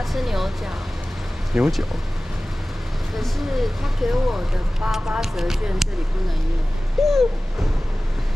要吃牛角。牛角。可是他给我的八八折券这里不能用。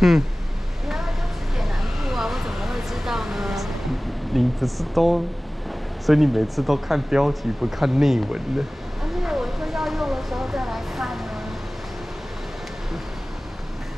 嗯。原来就吃点南部啊，我怎么会知道呢？你不是都，所以你每次都看标题不看内文的。而且我说要用的时候再来看呢、啊。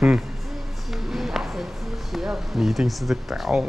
嗯。知其一，而且知其二。你一定是在搞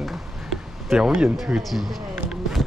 表演特技。对，